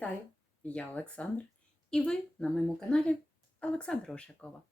Вітаю! Я Олександр, і ви на моєму каналі Олександра Ошакова.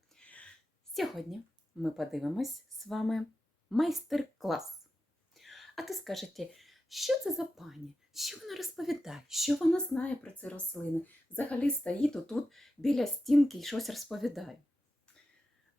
Сьогодні ми подивимось з вами майстер-клас. А ти скажете, що це за пані? Що вона розповідає? Що вона знає про ці рослини? Взагалі стоїть отут біля стінки і щось розповідає.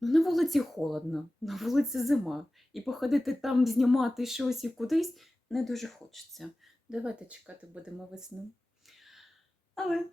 Ну, на вулиці холодно, на вулиці зима, і походити там знімати щось і кудись не дуже хочеться. Давайте чекати будемо весну. Але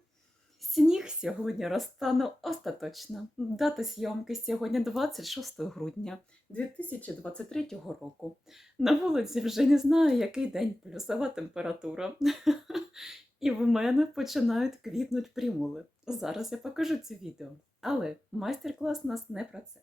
сніг сьогодні розтане остаточно. Дата зйомки сьогодні 26 грудня 2023 року. На вулиці вже не знаю, який день плюсова температура. І в мене починають квітнути примули. Зараз я покажу це відео. Але майстер-клас у нас не про це.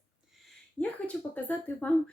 Я хочу показати вам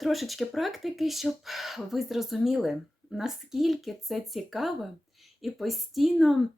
трошечки практики, щоб ви зрозуміли, наскільки це цікаво і постійно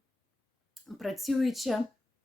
працююча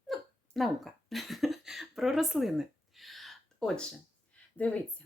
ну, наука про рослини. Отже, дивіться,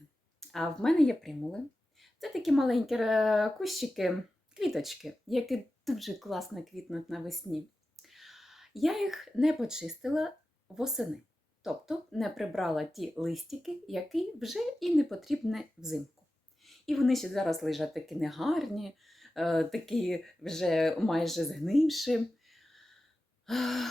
а в мене є примули. Це такі маленькі е, кущики, квіточки, які дуже класно квітнуть навесні. Я їх не почистила восени, тобто не прибрала ті листики, які вже і не потрібні взимку. І вони ще зараз лежать такі негарні, такі вже майже згнивші.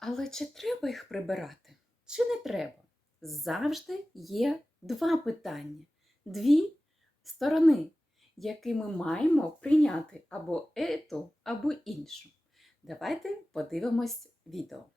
Але чи треба їх прибирати? Чи не треба? Завжди є два питання, дві сторони, які ми маємо прийняти або ету, або іншу. Давайте подивимось відео.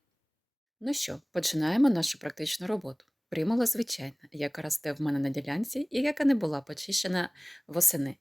Ну що, починаємо нашу практичну роботу. Примула звичайна, яка росте в мене на ділянці і яка не була почищена восени.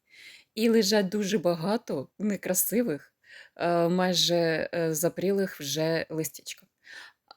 І лежать дуже багато некрасивих, е, майже е, запрілих вже листячків.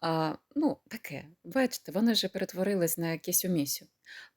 А, ну, таке, бачите, вони вже перетворились на якісь умісю.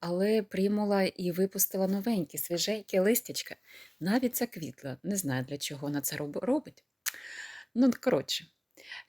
Але примула і випустила новенькі, свіженькі листячка. Навіть заквітла. Не знаю, для чого вона це робить. Ну, коротше,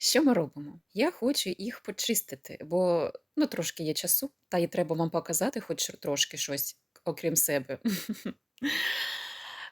що ми робимо? Я хочу їх почистити, бо ну, трошки є часу, та й треба вам показати хоч трошки щось, окрім себе.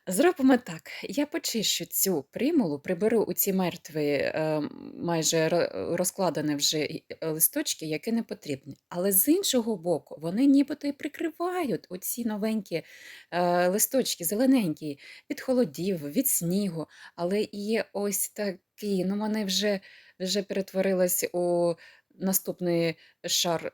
Зробимо так. Я почищу цю примулу, приберу у ці мертві, е, майже розкладені вже е, листочки, які не потрібні. Але з іншого боку, вони нібито і прикривають оці новенькі е, листочки, зелененькі, від холодів, від снігу. Але є ось такі, ну вони вже, вже перетворились у наступний шар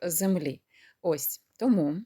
землі. Ось тому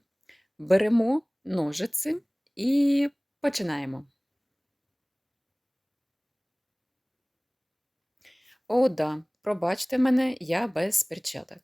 беремо ножиці і починаємо. О, да, пробачте мене, я без перчаток.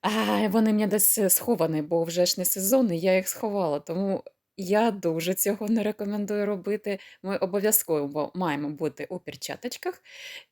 А, вони в мене десь сховані, бо вже ж не сезон, і я їх сховала. Тому я дуже цього не рекомендую робити. Ми обов'язково маємо бути у перчаточках.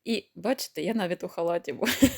І бачите, я навіть у халаті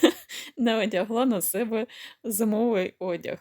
не одягла на себе зимовий одяг.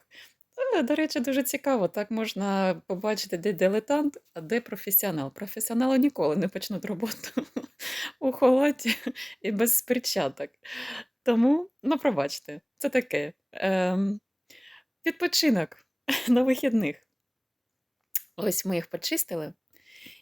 До речі, дуже цікаво. Так можна побачити, де дилетант, а де професіонал. Професіонали ніколи не почнуть роботу у халаті і без перчаток. Тому, ну, пробачте, це таке. Ем, відпочинок на вихідних. Ось ми їх почистили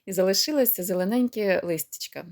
і залишилося зелененьке листячка.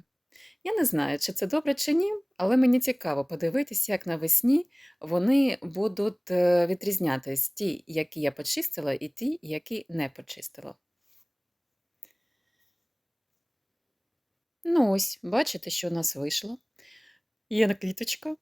Я не знаю, чи це добре чи ні, але мені цікаво подивитися, як навесні вони будуть е, відрізнятись ті, які я почистила, і ті, які не почистила. Ну ось, бачите, що у нас вийшло. Є квіточка,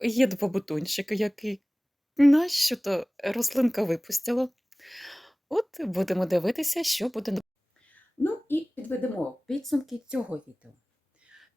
є два бутончики, які нащо-то рослинка випустила. От будемо дивитися, що буде. Ну і підведемо підсумки цього відео.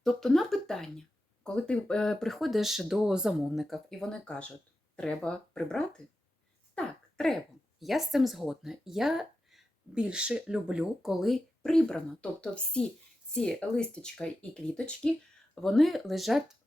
Тобто на питання, коли ти е, приходиш до замовників і вони кажуть, треба прибрати? Так, треба. Я з цим згодна. Я більше люблю, коли прибрано. Тобто всі ці листячка і квіточки, вони лежать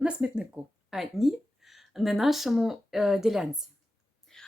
на смітнику, а ні не нашому е, ділянці.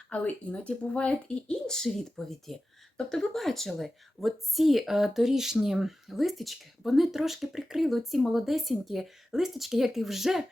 Але іноді бувають і інші відповіді. Тобто, ви бачили, от ці е, торішні листочки, вони трошки прикрили ці молодесенькі листочки, які вже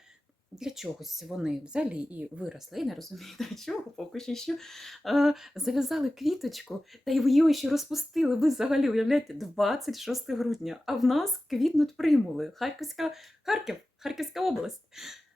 для чогось вони взагалі і виросли. Я не розумію, для чого, поки що, що е, зав'язали квіточку, та й її ще розпустили. Ви взагалі уявляєте, 26 грудня, а в нас квітнуть примули. Харківська, Харків Харківська область.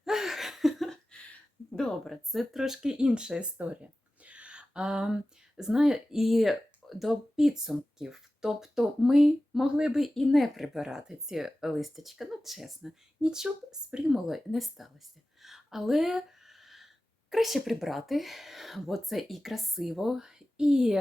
Добре, це трошки інша історія. А, знаю, і до підсумків. Тобто ми могли би і не прибирати ці листячка, ну чесно, нічого б з примулою не сталося. Але краще прибрати, бо це і красиво, і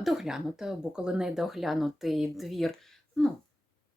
доглянуто, бо коли не доглянутий двір, ну,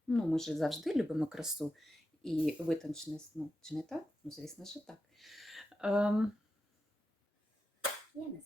ну ми ж завжди любимо красу і витонченість, ну, чи не так? Ну, звісно, що так.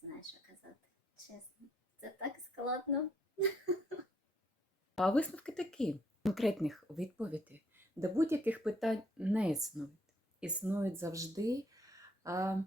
Знаю, що казати. Чесно. Це так складно. А висновки такі: конкретних відповідей до будь-яких питань не існують. Існують завжди а,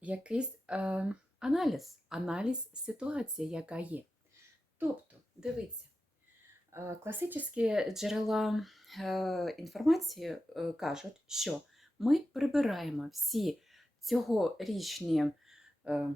якийсь а, аналіз, аналіз ситуації, яка є. Тобто, дивіться, класичні джерела е, інформації е, кажуть, що ми прибираємо всі цьогорічні е,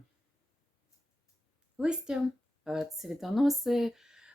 листя, е, цвітоноси,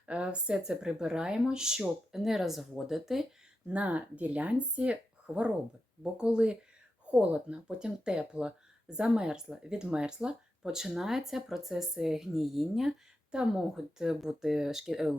е, все це прибираємо, щоб не розводити на ділянці хвороби. Бо коли холодно, потім тепло, замерзла, відмерзла, починаються процеси гніїння та можуть бути шкі... е,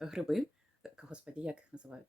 гриби. Господі, як їх називають?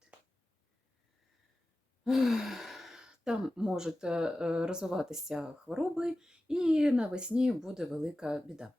Там можуть розвиватися хвороби, і навесні буде велика біда.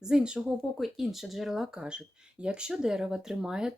З іншого боку, інші джерела кажуть, якщо дерево тримає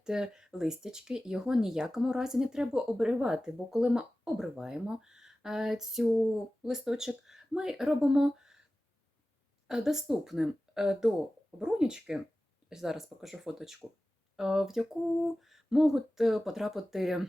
листячки, його ніякому разі не треба обривати, бо коли ми обриваємо е, цю листочок, ми робимо е, доступним е, до брунічки, зараз покажу фоточку, в яку можуть потрапити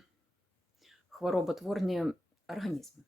хвороботворні організми.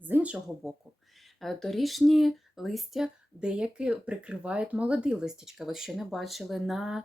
З іншого боку, е, торішні листя деякі прикривають молоді листячка. Ви ще не бачили на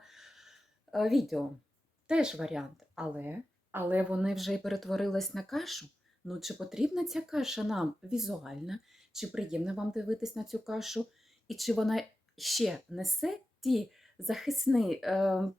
е, відео. Теж варіант. Але, але вони вже й перетворились на кашу. Ну, чи потрібна ця каша нам візуальна, чи приємно вам дивитись на цю кашу, і чи вона ще несе ті захисні, е, е,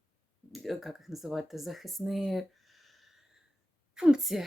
як їх називати, захисні функції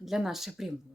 для нашої примули?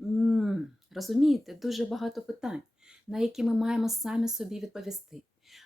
М, Розумієте, дуже багато питань, на які ми маємо самі собі відповісти.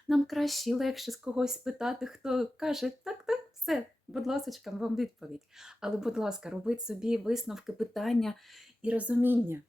Нам краще і легше з когось спитати, хто каже, так, так, все, будь ласка, вам відповідь. Але, будь ласка, робіть собі висновки, питання і розуміння,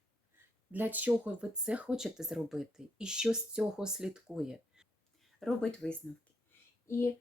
для чого ви це хочете зробити і що з цього слідкує. Робіть висновки. І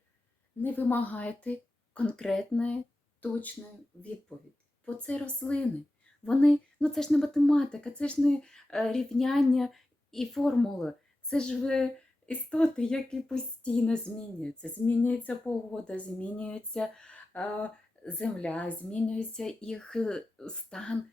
не вимагайте конкретної, точної відповіді. Бо це рослини. Вони, ну це ж не математика, це ж не е, рівняння і формули. Це ж ви істоти, які постійно змінюються. Змінюється погода, змінюється е, земля, змінюється їх е, стан.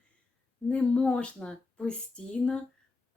Не можна постійно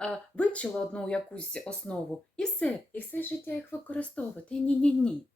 е, вивчила одну якусь основу і все, і все життя їх використовувати. Ні-ні ні.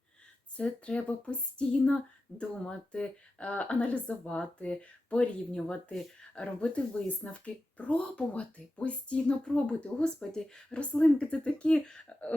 Це треба постійно думати, е, аналізувати, порівнювати, робити висновки, пробувати, постійно пробувати. Господі, рослинки це такі, е,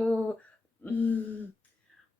м,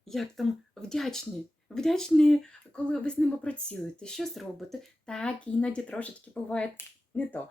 як там, вдячні. Вдячні, коли ви з ними працюєте, щось робите. Так, іноді трошечки буває не то.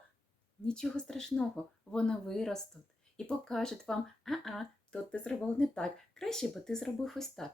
Нічого страшного, вони виростуть і покажуть вам, а-а, тут ти зробив не так. Краще би ти зробив ось так.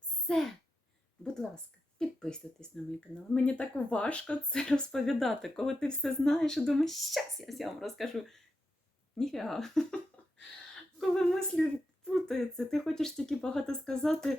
Все, будь ласка, підписуйтесь на мій канал. Мені так важко це розповідати, коли ти все знаєш і думаєш, щас я всім розкажу. Ніфіга. Коли мислі путаються, ти хочеш тільки багато сказати,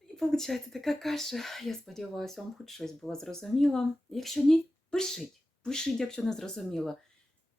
і виходить така каша. Я сподіваюся, вам хоч щось було зрозуміло. Якщо ні, пишіть. Пишіть, якщо не зрозуміло.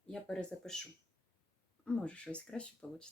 Я перезапишу. Може, щось краще вийде.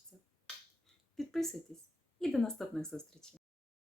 Підписуйтесь і до наступних зустрічей.